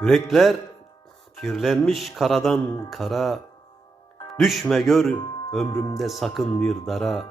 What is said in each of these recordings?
Yürekler kirlenmiş karadan kara, Düşme gör ömrümde sakın bir dara,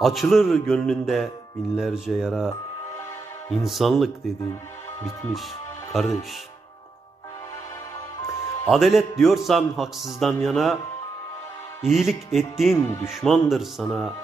Açılır gönlünde binlerce yara, İnsanlık dediğin bitmiş kardeş. Adalet diyorsan haksızdan yana, iyilik ettiğin düşmandır sana.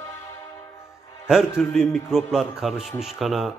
Her türlü mikroplar karışmış kana,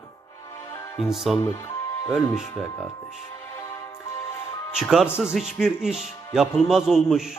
İnsanlık ölmüş be kardeş. Çıkarsız hiçbir iş yapılmaz olmuş.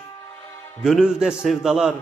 Gönülde sevdalar,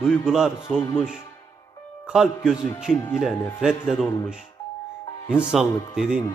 duygular solmuş. Kalp gözü kin ile nefretle dolmuş. İnsanlık dedin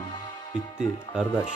bitti kardeş.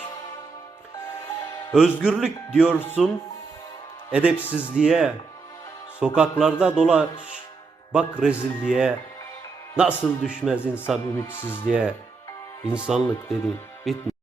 Özgürlük diyorsun edepsizliğe. Sokaklarda dolaş bak rezilliğe. Nasıl düşmez insan ümitsizliğe. İnsanlık dedin bitmiş.